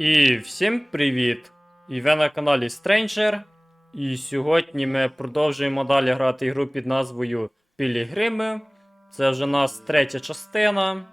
І всім привіт! І ви на каналі Stranger. І сьогодні ми продовжуємо далі грати ігру під назвою Пілігрими. Це вже у нас третя частина.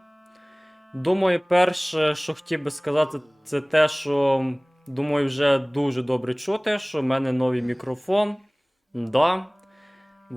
Думаю, перше, що хотів би сказати, це те, що думаю, вже дуже добре чути, що в мене новий мікрофон. Да.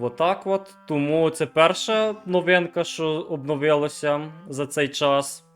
Отак от. Тому це перша новинка, що обновилося за цей час.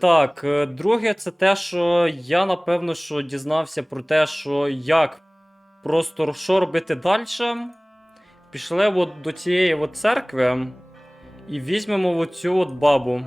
Так, е, друге, це те, що я напевно що дізнався про те, що як просто що робити далі. Пішли от до цієї от церкви і візьмемо оцю от бабу.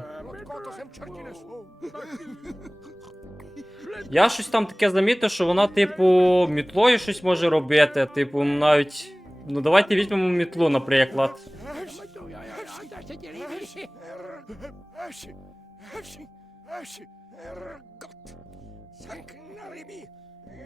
Я щось там таке замітив, що вона, типу, мітлою щось може робити. Типу, навіть. Ну, давайте візьмемо мітлу, наприклад.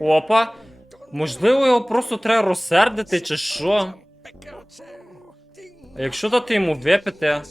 Опа. Можливо, його просто треба розсердити, чи що. А якщо дати йому випити?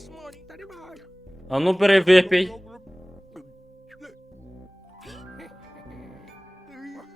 А ну бери випій.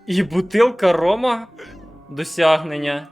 І бутилка рома досягнення.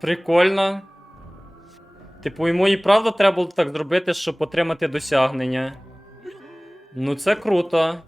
Прикольно. Типу, йому і правда треба було так зробити, щоб отримати досягнення. Ну, це круто.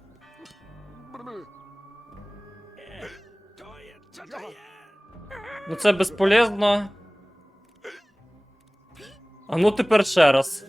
Ну, це безполезно. А ну тепер ще раз.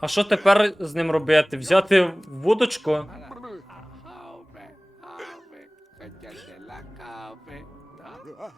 А що тепер з ним робити? Взяти вудочку?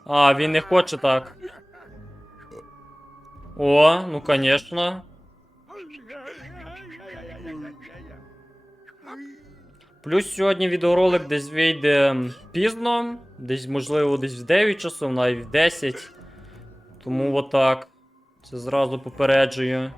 А, він не хоче так. О, ну конечно. Плюс сьогодні відеоролик десь вийде пізно, десь, можливо, десь в 9 часов, навіть в 10. Тому отак. Це зразу попереджую.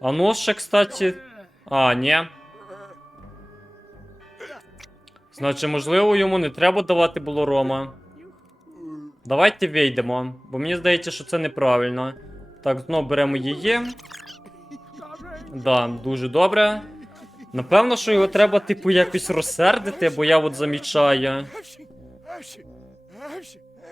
А ну ще, кстати. А, ні. Значить, можливо, йому не треба давати було рома. Давайте вийдемо, бо мені здається, що це неправильно. Так, знову беремо її. Да, дуже добре. Напевно, що його треба, типу, якось розсердити, бо я от замічаю.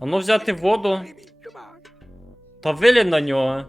А ну взяти воду. Та вилі на нього.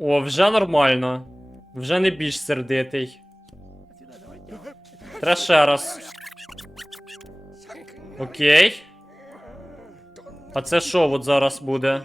О, вже нормально. Вже не більш сердитий. Треба ще раз. Окей. А це що от зараз буде?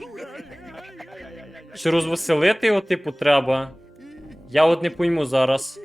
Чи розвеселити його, типу, треба? Я от не пойму зараз.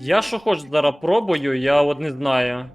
Я що хоч зараз пробую, я от не знаю.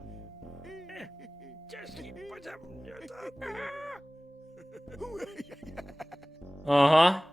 Ага.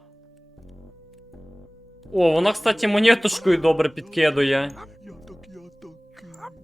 О, вона, кстати, монеточкою добре підкидує.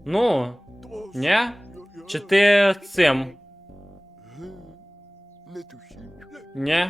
Ну, ні? Чи ти цим? Ні?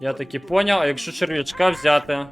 Я таки поняв, а якщо черв'ячка взяти?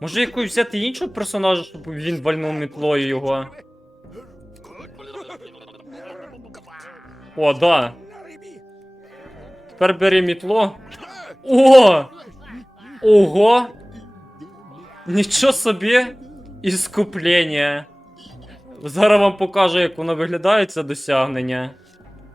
Може якусь взяти іншого персонажа, щоб він вальнув мітлою його? О, да. Тепер бери мітло. О! Ого! Нічого собі! Іскуплення. Зараз вам покажу, як воно виглядає, це досягнення.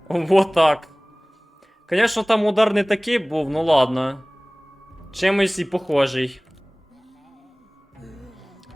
Вот так. Звісно, там удар не такий був, ну ладно. Чимось і похожий.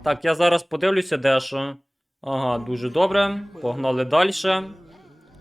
Так, я зараз подивлюся дещо. Ага, дуже добре. Погнали далі.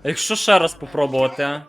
А якщо ще раз попробувати?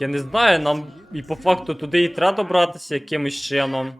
Я не знаю, нам і по факту туди і треба добратися якимось чином.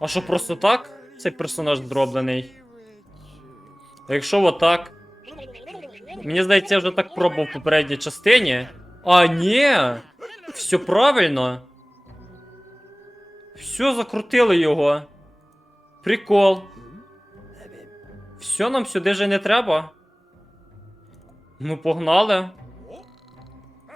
А що просто так? Цей персонаж дроблений. А якщо отак? Мені здається, я вже так пробував в попередній частині. А, ні! Все правильно. Все, закрутили його. Прикол. Все, нам сюди вже не треба. Ну, погнали.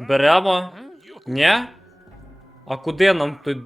Беремо. Ні? А куди нам тут.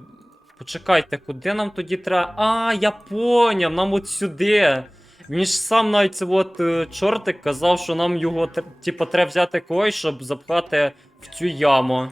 Почекайте, куди нам тоді треба. А, я поняв, нам от сюди. Він ж сам навіть це от е, чортик казав, що нам його типа треба взяти когось, щоб запхати в цю яму.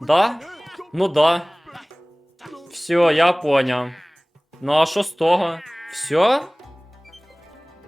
Да? Ну да. Все, я поняв. Ну а що з того? Все?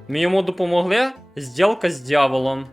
Ми йому допомогли? Зділка з дьяволом.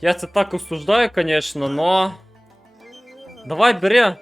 Я це так осуждаю, конечно, но. Давай бери.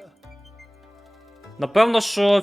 Напевно, що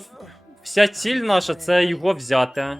вся ціль наша це його взяти.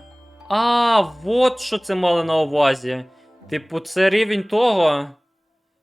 А, вот що це мали на увазі. Типу, це рівень того,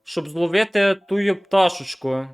щоб зловити ту пташечку.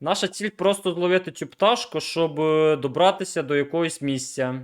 Наша ціль просто зловити цю пташку, щоб е, добратися до якогось місця.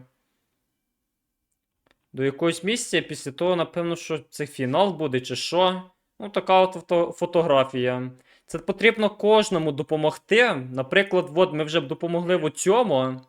До якогось місця, після того, напевно, що це фінал буде, чи що. Ну, така от фото- фотографія. Це потрібно кожному допомогти. Наприклад, от ми вже допомогли в цьому.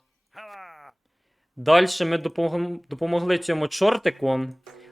Далі ми допомогли, допомогли цьому чортику.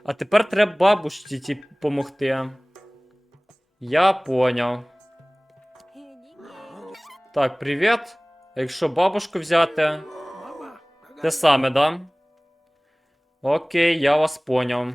А тепер треба бабушці ті допомогти. Я поняв. Так, привіт. Якщо бабушку взяти. Те саме, да? Окей, я вас поняв.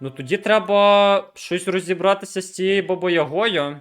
Ну тоді треба щось розібратися з цією бабоягою.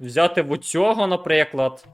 Взяти в цього, наприклад.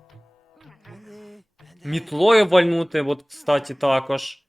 Мітлою вальнути, от, кстати, також.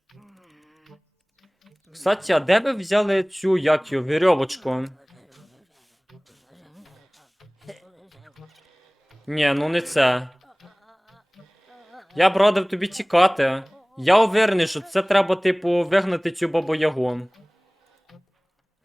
Кстати, а де ви взяли цю як його, вірьовочку? Ні, ну не це. Я б радив тобі тікати. Я уверений, що це треба, типу, вигнати цю бабу-ягу.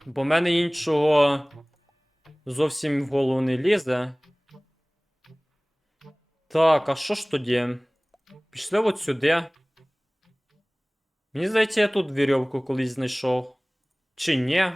Бо в мене іншого зовсім в голову не лізе. Так, а що ж тоді? Пішли от сюди. Мені здається, я тут вірьовку колись знайшов. Чи ні?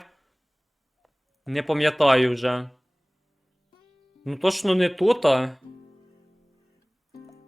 Не пам'ятаю вже. Ну точно не тут, а.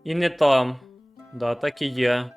І не там. Да, так і є.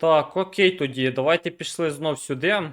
Так, окей тоді. Давайте пішли знов сюди.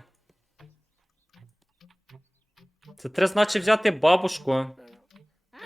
Це треба, значить, взяти бабушку.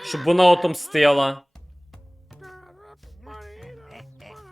Щоб вона отомстила.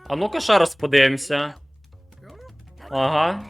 А ну-ка ще раз подивимося. Ага.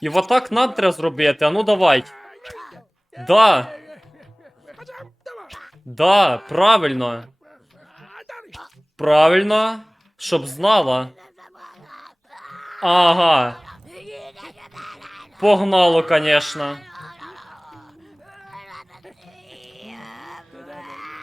І отак нам треба зробити. А ну давай. Да. Да, правильно. Правильно. Щоб знала. Ага. Погнало, конечно.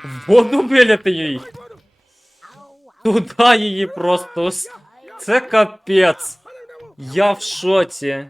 В воду виляти їй. Туда її просто. Це капець. Я в шоці.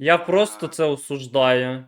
Я просто це осуждаю.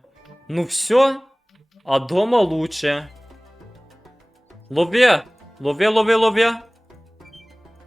Ну все, а дома лучше. Лови, лови, лови, лови.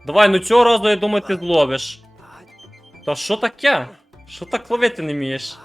Давай, ну цього разу, я думаю, ти зловиш. Та що таке? Що так ловити не вмієш?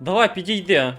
Давай, підійди.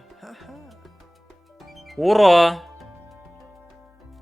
Ура!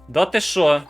Да ти що?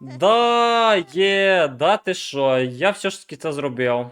Да, є, да ти що? Я все ж таки це зробив.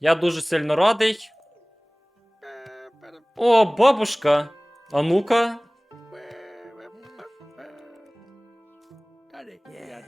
Я дуже сильно радий. О, бабушка. А ну-ка.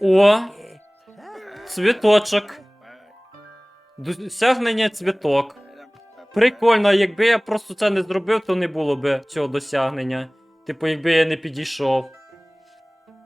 О, цвіточок. Досягнення цвіток. Прикольно, якби я просто це не зробив, то не було б цього досягнення. Типу, якби я не підійшов.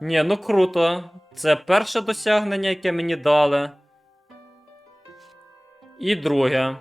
Ні, ну круто. Це перше досягнення, яке мені дали. І друге.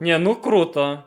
Ні, ну круто.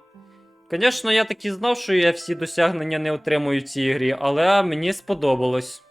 Звісно, я таки знав, що я всі досягнення не отримую в цій грі, але мені сподобалось.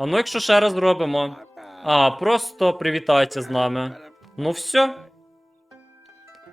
А ну, якщо ще раз зробимо. А, просто привітайте з нами. Ну все.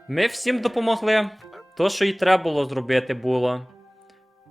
Ми всім допомогли. То, що і треба було зробити було.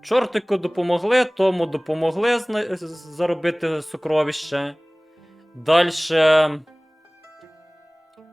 Чортику допомогли, тому допомогли заробити сокровище. Дальше.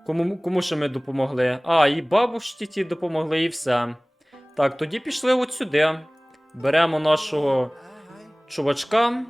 Кому, кому ще ми допомогли? А, і бабушці ті допомогли, і все. Так, тоді пішли от сюди. Беремо нашого чувачка.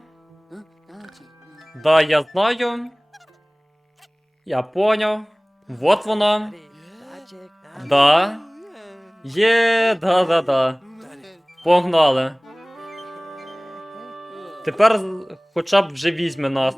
Да, я знаю. Я поняв. Вот вона. Да. Є, да-да-да. Погнали. Тепер хоча б вже візьме нас.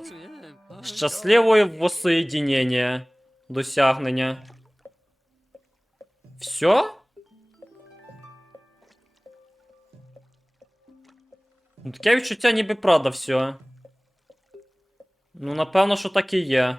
Щасливое воссоєдінення. Досягнення. Все? Ну, таке відчуття ніби правда все. Ну, напевно, що так і є.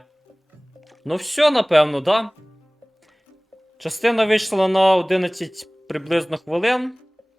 Ну, все, напевно, да? Частина вийшла на 11 приблизно хвилин.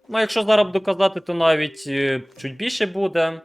Ну, якщо зараз буду казати, то навіть е, чуть більше буде.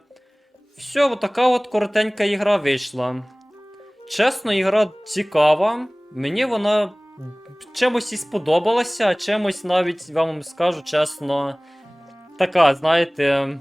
Все, отака от коротенька ігра вийшла. Чесно, ігра цікава. Мені вона чимось і сподобалася, а чимось навіть вам скажу чесно. Така, знаєте.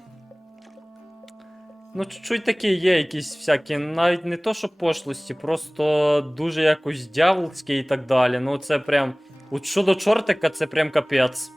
Ну, чуть-чуть такі є якісь всякі, навіть не то, що пошлості, просто дуже якось дяволські і так далі. Ну, це прям. От щодо чортика, це прям капець.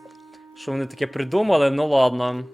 Що вони таке придумали, ну ладно.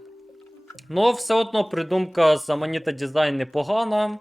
Ну, все одно придумка з Аманіта Дизайн непогана.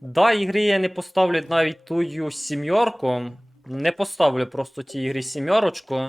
Да, ігрі я не поставлю навіть тую сімьорку. Не поставлю просто тій ігрі сімьорочку.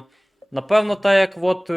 Напевно, так як от е,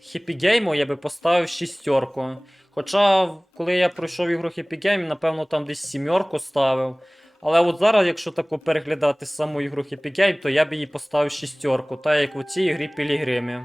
Happy Game я би поставив шістерку. Хоча, коли я пройшов ігру Happy Game, напевно, там десь сімерку ставив. Але от зараз, якщо тако переглядати саму ігру Happy Game, то я б її поставив шістерку, так як в цій ігрі Пілігримі.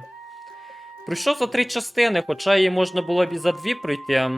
Пройшов за три частини, хоча її можна було б і за дві пройти.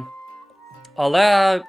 Але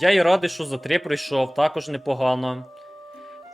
я і радий, що за три пройшов, також непогано.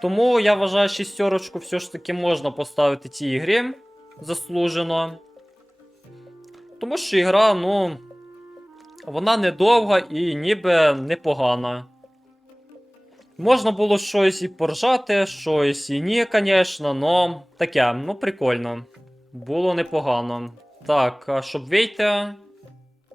Тому я вважаю, шістерочку все ж таки можна поставити цій ігрі заслужено. Тому що ігра, ну. Вона недовга і ніби непогана. Можна було щось і поржати, щось і ні, звісно, но таке, ну прикольно. Було непогано. Так, а щоб вийти.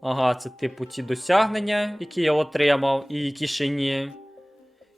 Ага, це типу ті досягнення, які я отримав, і які ще ні.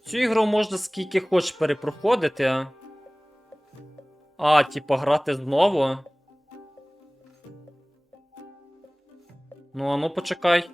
Цю ігру можна скільки хочеш перепроходити. А, типа, грати знову. Ну, а ну почекай.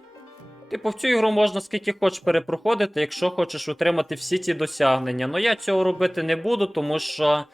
Типу, в цю ігру можна скільки хочеш перепроходити, якщо хочеш отримати всі ці досягнення. Ну я цього робити не буду, тому що.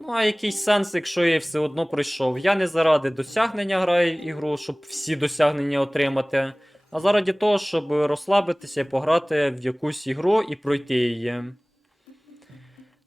Ну, а який сенс, якщо я все одно пройшов. Я не заради досягнення граю ігру, щоб всі досягнення отримати, а заради того, щоб розслабитися і пограти в якусь ігру і пройти її.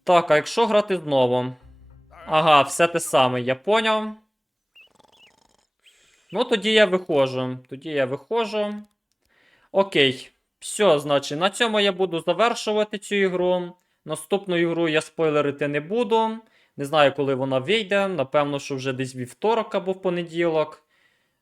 Так, а якщо грати знову? Ага, все те саме, я поняв. Ну, тоді я виходжу. Тоді я виходжу. Окей. Все, значить, на цьому я буду завершувати цю ігру. Наступну ігру я спойлерити не буду. Не знаю, коли вона вийде. Напевно, що вже десь вівторок або в понеділок.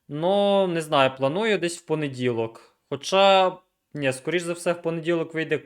Ну, не знаю, планую десь в понеділок. Хоча, ні, скоріш за все, в понеділок вийде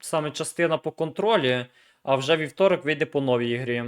саме частина по контролі, а вже вівторок вийде по новій ігрі.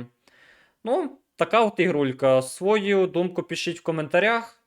Ну, така от ігрулька. Свою думку пишіть в коментарях,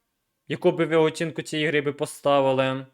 яку би ви оцінку цієї гри би поставили.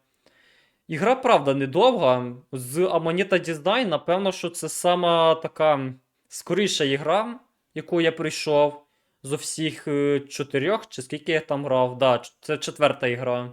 Ігра, правда, недовга. З Amanita Design, напевно, що це сама така скоріша ігра, яку я прийшов з усіх е, чотирьох, чи скільки я там грав. Да, це четверта ігра,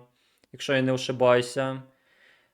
якщо я не ошибаюся.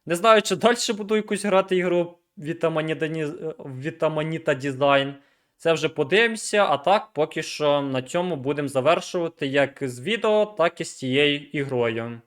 Не знаю, чи далі буду якусь грати ігру від Amanita, е, Design. Це вже подивимося, а так, поки що на цьому будемо завершувати як з відео, так і з цією ігрою.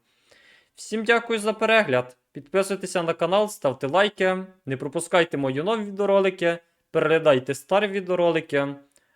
Всім дякую за перегляд. Підписуйтеся на канал, ставте лайки, не пропускайте мої нові відеоролики, переглядайте старі відеоролики.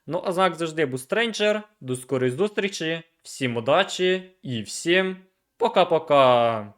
Ну а знак завжди був Стренджер. До скорої зустрічі, всім удачі і всім пока-пока!